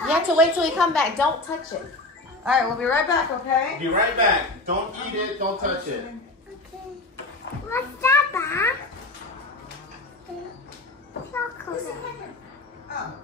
You have to wait till we come back. Don't touch it. All right, we'll be right back, okay? Be right back. Don't eat it. Don't touch it. Okay. What's that, Bob? Chocolate. Oh.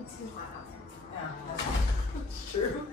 It's too hot Yeah, that's true.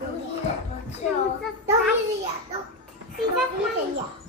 Don't eat it. Don't eat it yet.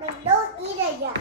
Mình don't eat it yet.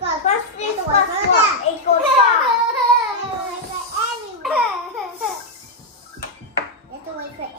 But first, thing first, what? It goes down.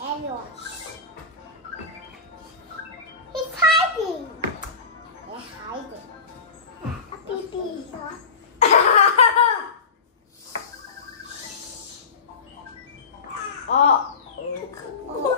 Anyone. He's hiding. They're hiding. A pee-pee. Oh. That's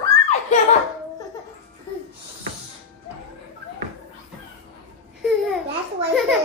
Did, did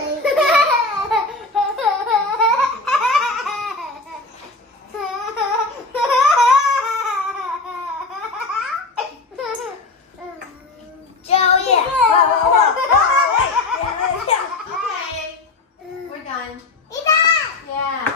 anyone eat it? Yeah.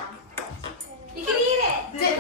You can eat it. Did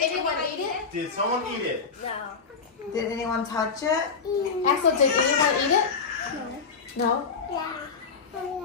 anyone eat it? Did someone eat it? No. Did anyone touch it? Axel, did anyone eat it? No. Yeah.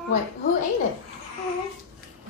Wait, who ate it? Uh-huh.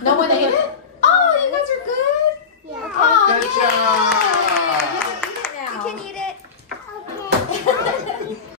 No one ate it?